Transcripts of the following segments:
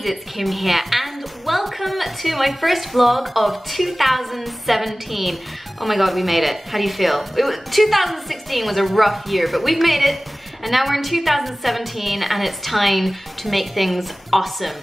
guys, it's Kim here and welcome to my first vlog of 2017. Oh my god, we made it. How do you feel? Was, 2016 was a rough year, but we've made it and now we're in 2017 and it's time to make things awesome.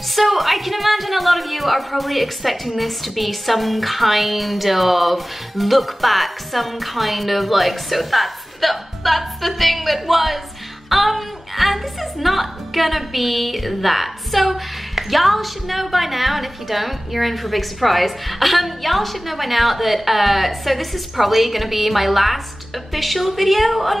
So I can imagine a lot of you are probably expecting this to be some kind of look back, some kind of like, so that's the, that's the thing that was. Um, and this is not gonna be that. So y'all should know by now, and if you don't, you're in for a big surprise. Um, y'all should know by now that, uh, so this is probably gonna be my last official video on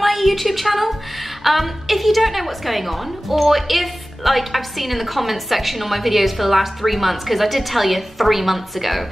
my YouTube channel. Um, if you don't know what's going on, or if like I've seen in the comments section on my videos for the last three months, because I did tell you three months ago,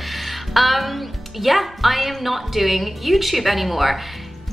um, yeah, I am not doing YouTube anymore.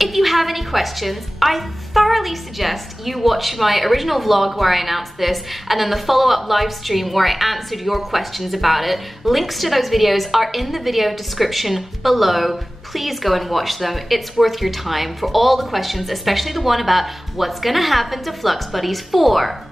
If you have any questions, I thoroughly suggest you watch my original vlog where I announced this and then the follow-up live stream where I answered your questions about it. Links to those videos are in the video description below. Please go and watch them. It's worth your time for all the questions, especially the one about what's gonna happen to Flux Buddies 4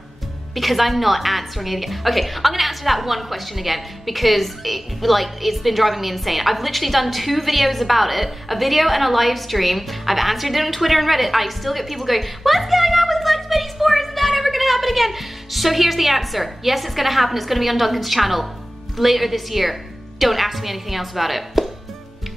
because I'm not answering it again. Okay, I'm gonna answer that one question again because it, like it's been driving me insane. I've literally done two videos about it, a video and a live stream. I've answered it on Twitter and Reddit. I still get people going, what's going on with Buddies 4? Isn't that ever gonna happen again? So here's the answer. Yes, it's gonna happen. It's gonna be on Duncan's channel later this year. Don't ask me anything else about it.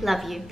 Love you.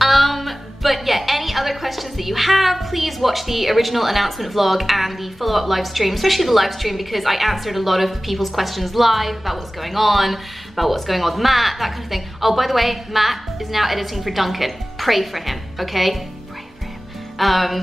Um, but yeah, any other questions that you have, please watch the original announcement vlog and the follow-up live stream, especially the live stream because I answered a lot of people's questions live about what's going on, about what's going on with Matt, that kind of thing. Oh, by the way, Matt is now editing for Duncan. Pray for him, okay? Pray for him.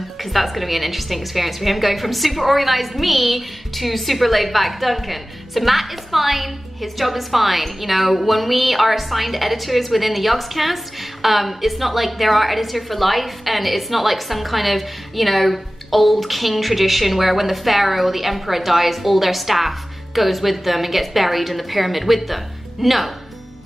Because um, that's going to be an interesting experience for him, going from super organized me to super laid back Duncan. So Matt is fine, his job is fine. You know, when we are assigned editors within the Yogscast, um, it's not like they're our editor for life, and it's not like some kind of, you know, old king tradition where when the pharaoh or the emperor dies, all their staff goes with them and gets buried in the pyramid with them. No,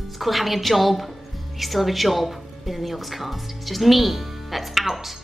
it's called having a job. They still have a job within the Yogscast. It's just me that's out.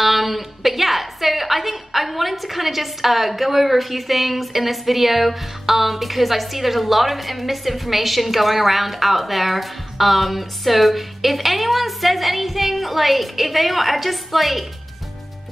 Um, but yeah, so I think I wanted to kind of just uh, go over a few things in this video um, because I see there's a lot of misinformation going around out there. Um, so if anyone says anything, like, if anyone, I just like,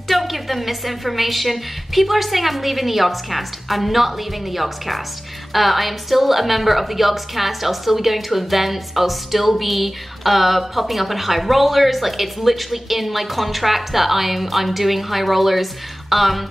don't give them misinformation. People are saying I'm leaving the Yogscast. I'm not leaving the Yogscast. Uh, I am still a member of the Yogscast. I'll still be going to events. I'll still be uh, popping up on high rollers. Like it's literally in my contract that I'm I'm doing high rollers. Um,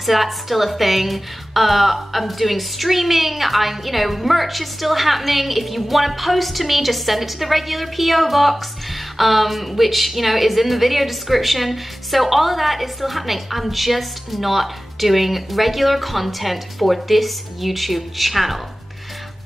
so that's still a thing. Uh, I'm doing streaming, I'm, you know, merch is still happening. If you wanna post to me, just send it to the regular PO box, um, which, you know, is in the video description. So all of that is still happening. I'm just not doing regular content for this YouTube channel.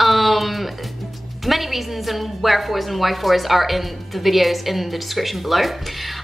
Um, many reasons and wherefores and whyfores are in the videos in the description below.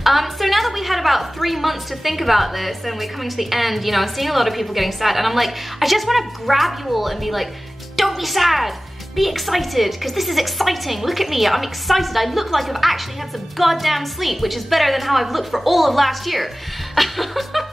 Um, so now that we've had about three months to think about this and we're coming to the end, you know, I'm seeing a lot of people getting sad and I'm like, I just want to grab you all and be like, don't be sad, be excited, because this is exciting. Look at me, I'm excited. I look like I've actually had some goddamn sleep, which is better than how I've looked for all of last year.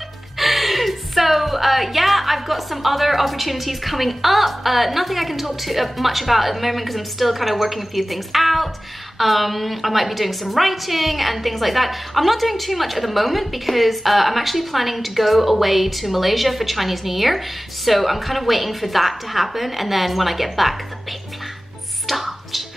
so uh, yeah, I've got some other opportunities coming up. Uh, nothing I can talk to uh, much about at the moment because I'm still kind of working a few things out. Um, I might be doing some writing and things like that. I'm not doing too much at the moment because uh, I'm actually planning to go away to Malaysia for Chinese New Year. So I'm kind of waiting for that to happen. And then when I get back, the big plans start.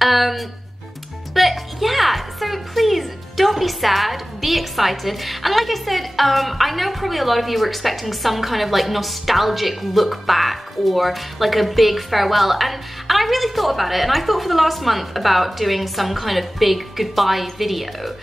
Um, but yeah, so please don't be sad, be excited. And like I said, um, I know probably a lot of you were expecting some kind of like nostalgic look back or like a big farewell. And, and I really thought about it and I thought for the last month about doing some kind of big goodbye video.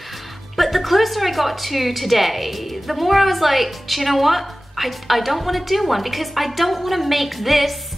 But the closer I got to today, the more I was like, do you know what? I, I don't want to do one because I don't want to make this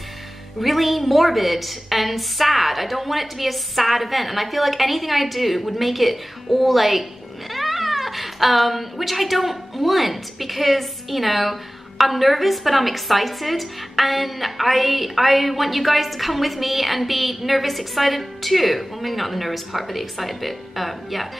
really morbid and sad. I don't want it to be a sad event and I feel like anything I do would make it all like, ah, um, which I don't want because, you know, I'm nervous but I'm excited and I I want you guys to come with me and be nervous excited too. Well maybe not the nervous part but the excited bit, um, yeah.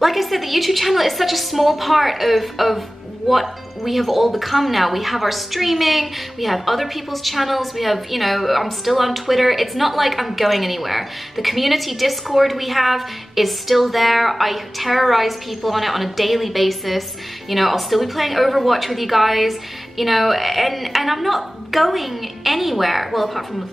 Like I said, the YouTube channel is such a small part of, of what we have all become now. We have our streaming, we have other people's channels, we have, you know, I'm still on Twitter. It's not like I'm going anywhere. The community Discord we have is still there. I terrorize people on it on a daily basis. You know, I'll still be playing Overwatch with you guys, you know, and, and I'm not going anywhere. Well, apart from with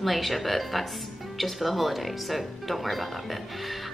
Malaysia, but that's just for the holiday, so don't worry about that bit.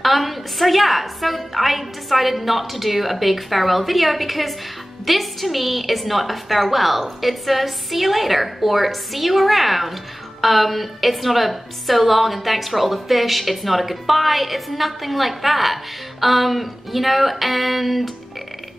Um, so yeah, so I decided not to do a big farewell video because this to me is not a farewell. It's a see you later or see you around. Um, it's not a so long and thanks for all the fish. It's not a goodbye. It's nothing like that. Um, you know, and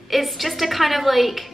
it's just a kind of like,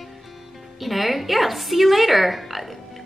you know, yeah, see you later.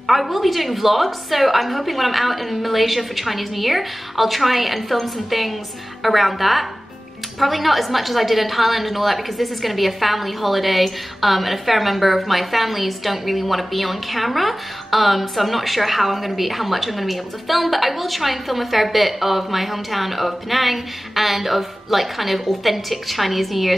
I will be doing vlogs, so I'm hoping when I'm out in Malaysia for Chinese New Year, I'll try and film some things around that. Probably not as much as I did in Thailand and all that because this is going to be a family holiday um, and a fair member of my families don't really want to be on camera. Um, so I'm not sure how I'm going to be, how much I'm going to be able to film, but I will try and film a fair bit of my hometown of Penang and of like kind of authentic Chinese New Year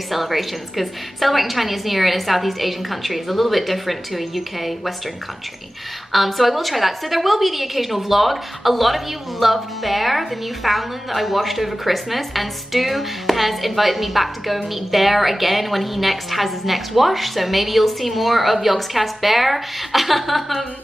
celebrations because celebrating Chinese New Year in a Southeast Asian country is a little bit different to a UK Western country. Um, so I will try that. So there will be the occasional vlog. A lot of you loved Bear, the Newfoundland that I washed over Christmas, and Stu has invited me back to go meet Bear again when he next has his next wash. So maybe you'll see more of Yogscast Bear. um,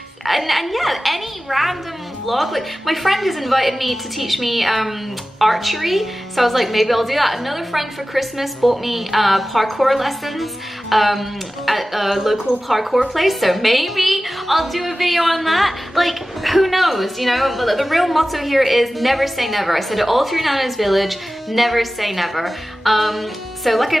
and, and yeah, any random vlog, like my friend has invited me to teach me um, archery, so I was like, maybe I'll do that. Another friend for Christmas bought me uh, parkour lessons um, at a local parkour place, so maybe I'll do a video on that. Like, who knows, you know? But the real motto here is never say never. I said it all through Nano's Village, never say never. Um, so like I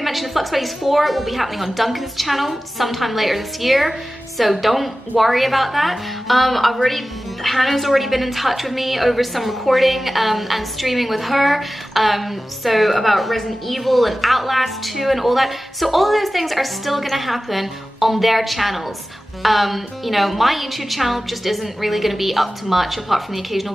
mentioned, Flux Buddies 4 will be happening on Duncan's channel sometime later this year. So don't worry about that. Um, I've already, Hannah's already been in touch with me over some recording um, and streaming with her. Um, so about Resident Evil and Outlast 2 and all that. So all those things are still gonna happen on their channels. Um, you know, my YouTube channel just isn't really gonna be up to much apart from the occasional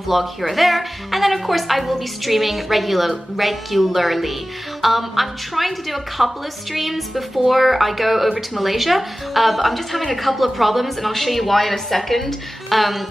vlog here or there. And then of course I will be streaming regular, regularly. Um, I'm trying to do a couple of streams before I go over to Malaysia, uh, but I'm just having a couple of problems and I'll show you why in a second. Um,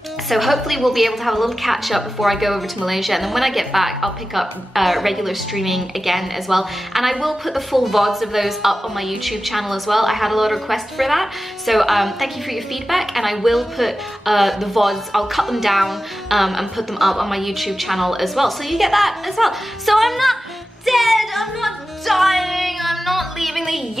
so hopefully we'll be able to have a little catch up before I go over to Malaysia. And then when I get back I'll pick up uh, regular streaming again as well. And I will put the full VODs of those up on my YouTube channel as well. I had a lot of requests for that. So um, thank you for your feedback. And I will put uh, the VODs, I'll cut them down um, and put them up on my YouTube channel as well. So you get that as well. So I'm not dead, I'm not dying, I'm not leaving the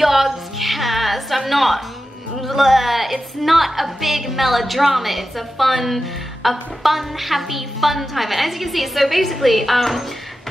Yogscast, I'm not It's not a big melodrama. It's a fun, a fun, happy, fun time. And as you can see, so basically, um,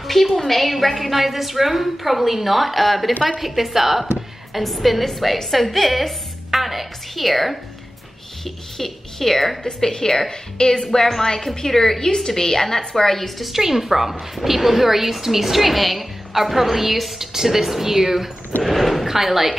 people may recognize this room, probably not. Uh, but if I pick this up and spin this way, so this annex here, he, he, here, this bit here, is where my computer used to be, and that's where I used to stream from. People who are used to me streaming are probably used to this view kind of like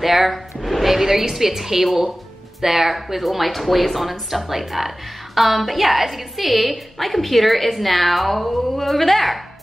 there. Maybe there used to be a table there with all my toys on and stuff like that. Um, but yeah as you can see my computer is now over there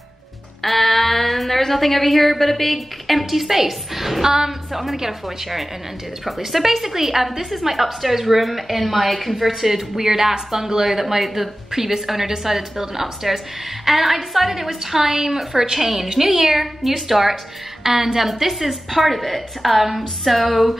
and there's nothing over here but a big empty space. Um, so I'm gonna get a phone chair and, and, do this properly. So basically, um, this is my upstairs room in my converted weird ass bungalow that my the previous owner decided to build an upstairs. And I decided it was time for a change. New year, new start, and um, this is part of it. Um, so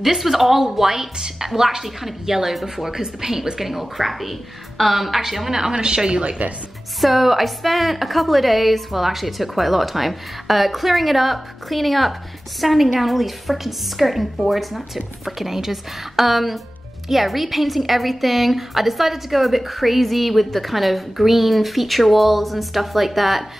this was all white, well actually kind of yellow before because the paint was getting all crappy. Um, actually, I'm gonna, I'm gonna show you like this. So I spent a couple of days, well actually it took quite a lot of time, uh, clearing it up, cleaning up, sanding down all these freaking skirting boards, and that took freaking ages. Um, yeah, repainting everything. I decided to go a bit crazy with the kind of green feature walls and stuff like that.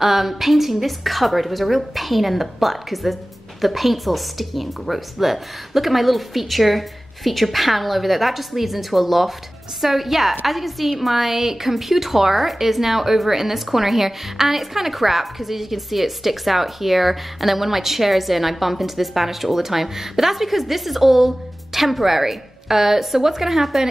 Um, painting this cupboard was a real pain in the butt because the, the paint's all sticky and gross. Look, look at my little feature feature panel over there. That just leads into a loft. So yeah, as you can see, my computer is now over in this corner here, and it's kind of crap because as you can see, it sticks out here. And then when my chair's in, I bump into this banister all the time. But that's because this is all temporary. Uh, so what's gonna happen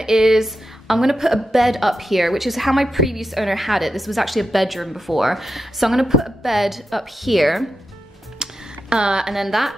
is I'm gonna put a bed up here, which is how my previous owner had it. This was actually a bedroom before. So I'm gonna put a bed up here, uh, and then that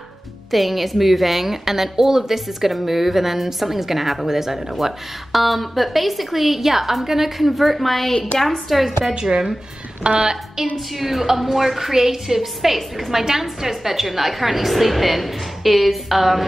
thing is moving and then all of this is gonna move and then something's gonna happen with this, I don't know what. Um, but basically, yeah, I'm gonna convert my downstairs bedroom uh, into a more creative space because my downstairs bedroom that I currently sleep in is, um,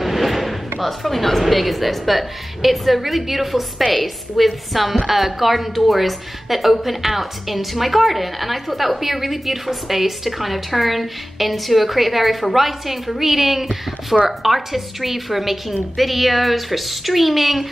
well, it's probably not as big as this, but it's a really beautiful space with some uh, garden doors that open out into my garden. And I thought that would be a really beautiful space to kind of turn into a creative area for writing, for reading, for artistry, for making videos, for streaming,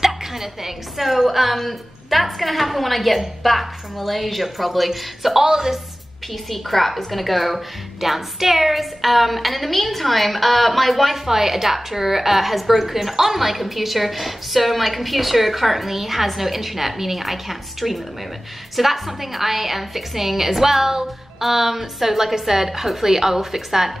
that kind of thing. So um, that's gonna happen when I get back from Malaysia probably. So all of this PC crap is gonna go downstairs. Um, and in the meantime, uh, my Wi-Fi adapter uh, has broken on my computer, so my computer currently has no internet, meaning I can't stream at the moment. So that's something I am fixing as well. Um, so like I said, hopefully I will fix that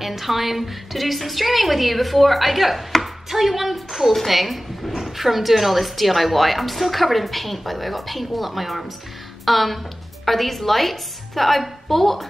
in time to do some streaming with you before I go. Tell you one cool thing from doing all this DIY. I'm still covered in paint, by the way. I got paint all up my arms. Um, are these lights that I bought.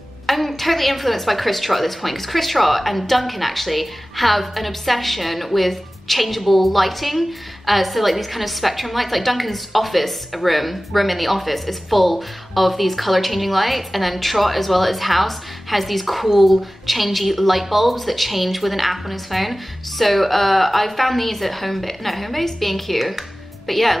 I'm totally influenced by Chris Trott at this point because Chris Trott and Duncan actually have an obsession with changeable lighting. Uh, so like these kind of spectrum lights, like Duncan's office room, room in the office is full of these color changing lights and then Trott as well as house has these cool changey light bulbs that change with an app on his phone. So uh, I found these at Homebase, no Homebase, B&Q. But yeah,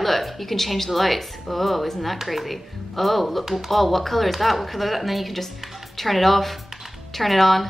look, you can change the lights. Oh, isn't that crazy? Oh, look, oh, what color is that? What color that? And then you can just turn it off, turn it on.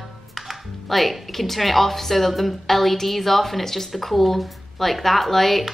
Like, you can turn it off so that the LED's off and it's just the cool, like that light.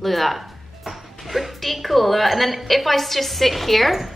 Look at that. Pretty cool. And then if I just sit here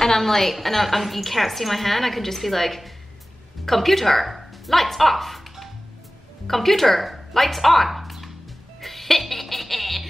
and I'm like, and I'm, you can't see my hand, I can just be like, computer, lights off. Computer, lights on.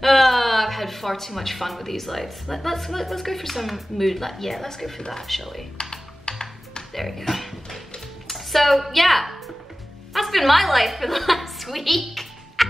Uh, I've had far too much fun with these lights. Let, us let, us go for some mood light. Yeah, let's go for that, shall we? There we go. So yeah, that's been my life for the last week.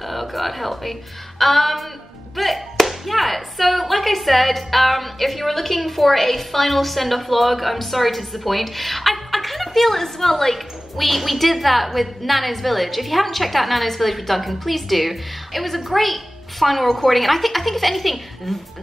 oh God, help me. Um, but yeah, so like I said, um, if you were looking for a final send-off vlog, I'm sorry to disappoint. I, I kind of feel as well like we, we did that with Nano's Village. If you haven't checked out Nano's Village with Duncan, please do. It was a great final recording. And I think I think if anything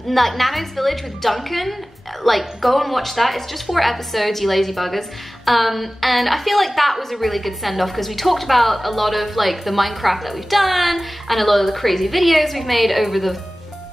like Nano's Village with Duncan like go and watch that. It's just four episodes you lazy buggers. Um, and I feel like that was a really good send-off because we talked about a lot of like the Minecraft that we've done and a lot of the crazy videos we've made over the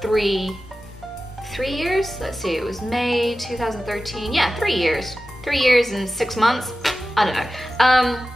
three three years? Let's see it was May 2013 yeah three years. Three years and six months. I don't know. Um,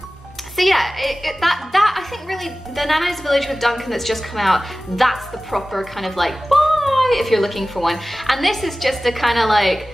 so yeah, it, it, that, that think really, the Nano's Village with Duncan that's just come out, that's the proper kind of like, bye, if you're looking for one. And this is just a kind of like,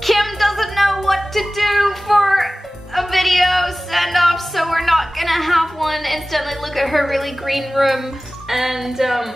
Kim doesn't know what to do for a video send off, so we're not gonna have one. Instantly look at her really green room and um,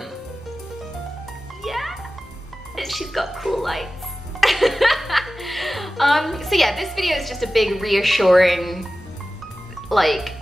yeah, and she's got cool lights. um, so yeah, this video is just a big reassuring, like,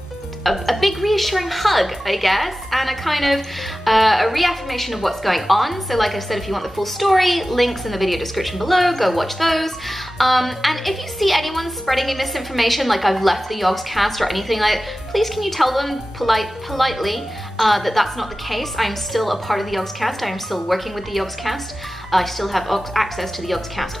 a, a, big reassuring hug, I guess, and a kind of uh, a reaffirmation of what's going on. So like I said, if you want the full story, links in the video description below, go watch those. Um, and if you see anyone spreading any misinformation, like I've left the Yogscast or anything like please can you tell them polite, politely uh, that that's not the case. I'm still a part of the Yogscast. I am still working with the Yogscast. I still have access to the Yogscast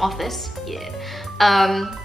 office. Yeah. Um,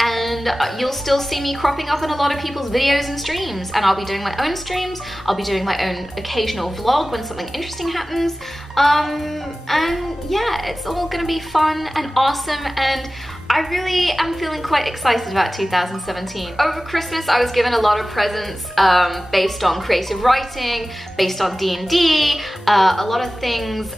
and uh, you'll still see me cropping up in a lot of people's videos and streams. And I'll be doing my own streams. I'll be doing my own occasional vlog when something interesting happens. Um, and yeah it's all gonna be fun and awesome. And I really am feeling quite excited about 2017. Over Christmas, I was given a lot of presents um, based on creative writing, based on D&D, uh, a lot of things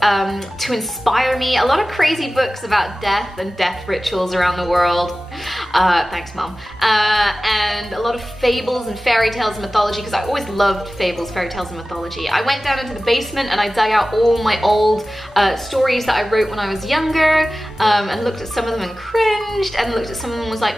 um, to inspire me, a lot of crazy books about death and death rituals around the world. Uh, thanks, Mom. Uh, and a lot of fables and fairy tales and mythology, because I always loved fables, fairy tales, and mythology. I went down into the basement and I dug out all my old uh, stories that I wrote when I was younger um, and looked at some of them and cringed and looked at someone and was like,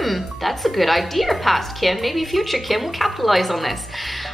hmm, that's a good idea, past Kim. Maybe future Kim will capitalize on this.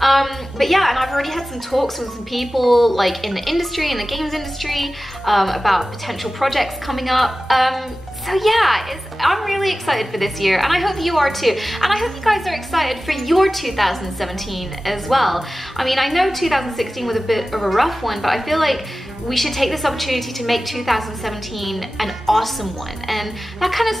Um, but yeah, and I've already had some talks with some people like in the industry, in the games industry, um, about potential projects coming up. Um, so yeah, I'm really excited for this year and I hope you are too. And I hope you guys are excited for your 2017 as well. I mean, I know 2016 was a bit of a rough one, but I feel like we should take this opportunity to make 2017 an awesome one. And that kind of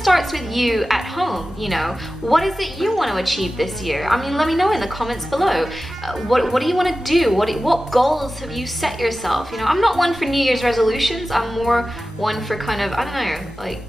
starts with you at home, you know. What is it you want to achieve this year? I mean, let me know in the comments below. Uh, what, what do you want to do? What, what goals have you set yourself? You know, I'm not one for New Year's resolutions. I'm more one for kind of, I don't know, like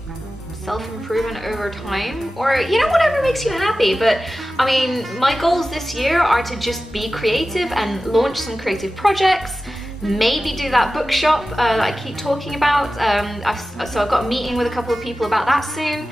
self-improvement over time or you know whatever makes you happy but I mean my goals this year are to just be creative and launch some creative projects maybe do that bookshop uh, that I keep talking about. Um, I've, so I've got a meeting with a couple of people about that soon.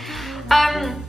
Um,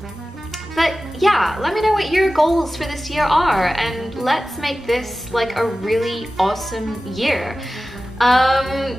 but yeah, let me know what your goals for this year are and let's make this like a really awesome year. Um,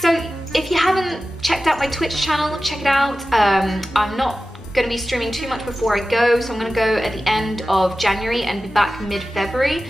so if you haven't checked out my Twitch channel, check it out. Um, I'm not going to be streaming too much before I go, so I'm going to go at the end of January and be back mid-February.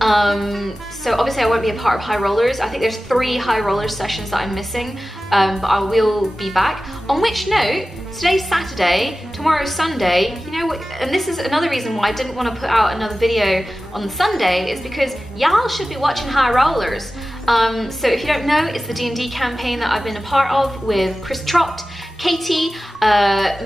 Um, so obviously I won't be a part of High Rollers. I think there's three High Rollers sessions that I'm missing, um, but I will be back. On which note, today's Saturday, tomorrow's Sunday, you know what, and this is another reason why I didn't want to put out another video on Sunday, is because y'all should be watching High Rollers. Um, so if you don't know, it's the D&D campaign that I've been a part of with Chris Trott, Katie, uh,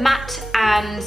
Matt, and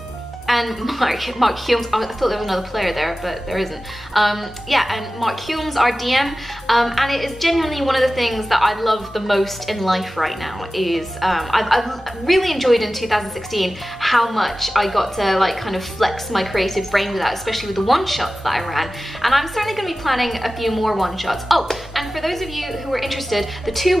and Mark, Mark Hulmes, I thought there was another player there, but there isn't. Um, yeah, and Mark Hulmes, our DM, um, and it is genuinely one of the things that I love the most in life right now is, um, I've, I've, really enjoyed in 2016 how much I got to like kind of flex my creative brain with that, especially with the one-shots that I ran. And I'm certainly gonna be planning a few more one-shots. Oh, and for those of you who are interested, the two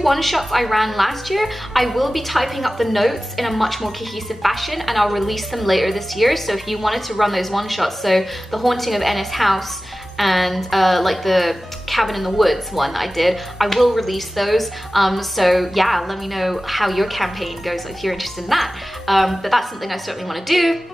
one-shots I ran last year, I will be typing up the notes in a much more cohesive fashion and I'll release them later this year so if you wanted to run those one shots, so the Haunting of Ennis House and uh, like the Cabin in the Woods one I did, I will release those. Um, so yeah, let me know how your campaign goes if you're interested in that. Um, but that's something I certainly want to do.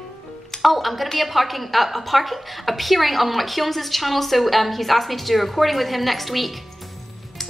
Oh, I'm gonna be a parking, uh, a parking, appearing on Mark Hulmes' channel. So um, he's asked me to do a recording with him next week.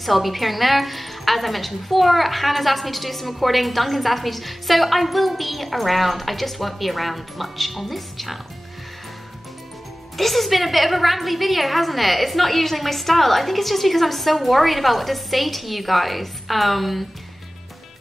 So I'll be appearing there. As I mentioned before, Hannah's asked me to do some recording, Duncan's asked me to, so I will be around. I just won't be around much on this channel. This has been a bit of a rambly video, hasn't it? It's not usually my style. I think it's just because I'm so worried about what to say to you guys. Um,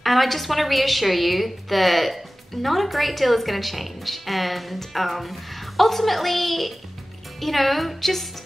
and I just want to reassure you that not a great deal is going to change. And um, ultimately, you know, just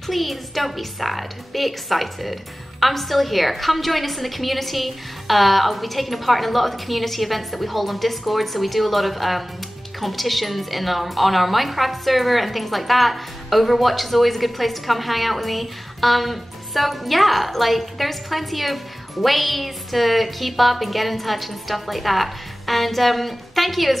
please don't be sad. Be excited. I'm still here. Come join us in the community. Uh, I'll be taking a part in a lot of the community events that we hold on Discord. So we do a lot of um, competitions in our, on our Minecraft server and things like that. Overwatch is always a good place to come hang out with me. Um, so yeah, like there's plenty of ways to keep up and get in touch and stuff like that. And um, thank you as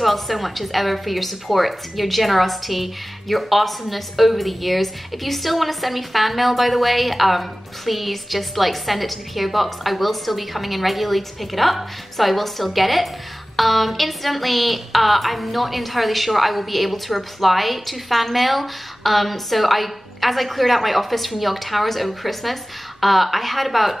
well so much as ever for your support, your generosity, your awesomeness over the years. If you still want to send me fan mail, by the way, um, please just like send it to the PO box. I will still be coming in regularly to pick it up, so I will still get it. Um, incidentally, uh, I'm not entirely sure I will be able to reply to fan mail. Um, so I, as I cleared out my office from Yog Towers over Christmas, uh, I had about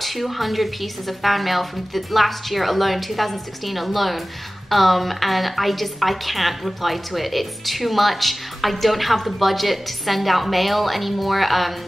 200 pieces of fan mail from last year alone, 2016 alone, um, and I just, I can't reply to it. It's too much. I don't have the budget to send out mail anymore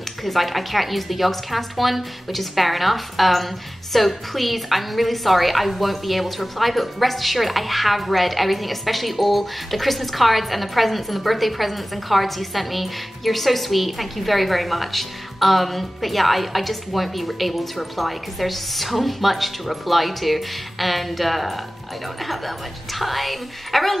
because um, I, I, can't use the Yogscast one, which is fair enough. Um, so please, I'm really sorry, I won't be able to reply, but rest assured I have read everything, especially all the Christmas cards and the presents and the birthday presents and cards you sent me. You're so sweet, thank you very, very much. Um, but yeah, I, I, just won't be able to reply because there's so much to reply to and uh, I don't have that much time. Everyone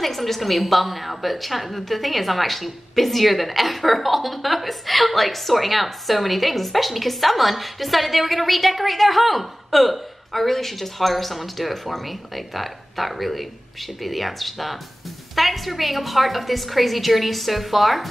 thinks I'm just gonna be a bum now, but the thing is I'm actually busier than ever almost, like sorting out so many things, especially because someone decided they were gonna redecorate their home. Ugh. I really should just hire someone to do it for me. Like that, that really should be the answer to that. Thanks for being a part of this crazy journey so far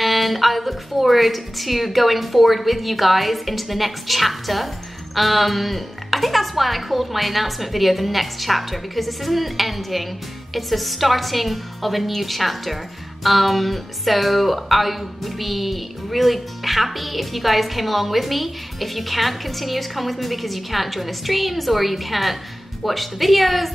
and I look forward to going forward with you guys into the next chapter. Um, I think that's why I called my announcement video the next chapter because this isn't an ending, it's a starting of a new chapter. Um, so I would be really happy if you guys came along with me. If you can't continue to come with me because you can't join the streams or you can't watch the videos,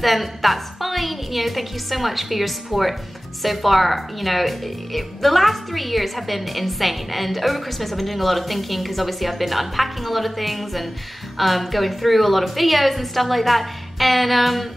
then that's fine. You know, thank you so much for your support so far. You know, it, it, the last three years have been insane. And over Christmas, I've been doing a lot of thinking because obviously I've been unpacking a lot of things and um, going through a lot of videos and stuff like that. And um,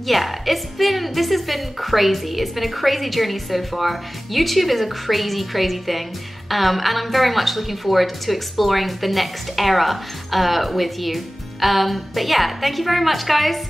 yeah, it's been, this has been crazy. It's been a crazy journey so far. YouTube is a crazy, crazy thing. Um, and I'm very much looking forward to exploring the next era uh, with you. Um, but yeah, thank you very much guys.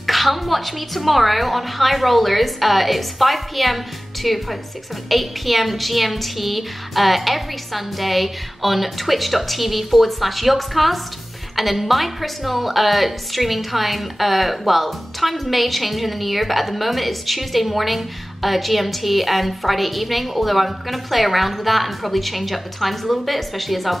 Come watch me tomorrow on High Rollers. Uh, it's 5 p.m. to 5, 6, 7, 8 p.m. GMT uh, every Sunday on twitch.tv forward slash yogscast. And then my personal uh, streaming time, uh, well, times may change in the new year, but at the moment it's Tuesday morning uh, GMT and Friday evening, although I'm gonna play around with that and probably change up the times a little bit, especially as I'll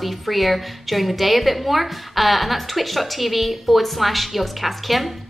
be freer during the day a bit more. Uh, and that's twitch.tv forward slash yogscastkim.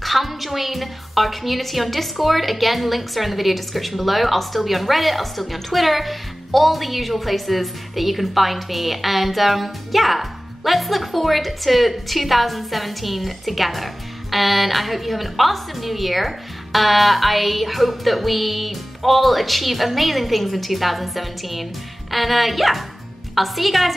Come join our community on Discord. Again, links are in the video description below. I'll still be on Reddit, I'll still be on Twitter, all the usual places that you can find me. And um, yeah, let's look forward to 2017 together. And I hope you have an awesome new year. Uh, I hope that we all achieve amazing things in 2017. And uh, yeah, I'll see you guys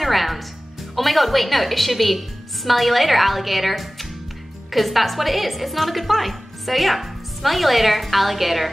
around. Oh my god, wait, no, it should be smell you later, alligator. Because that's what it is, it's not a goodbye. So yeah, smell you later, alligator.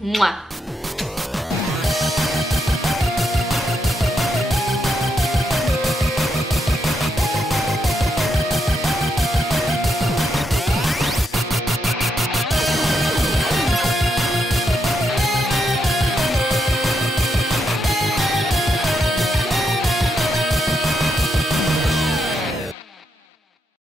Mwah.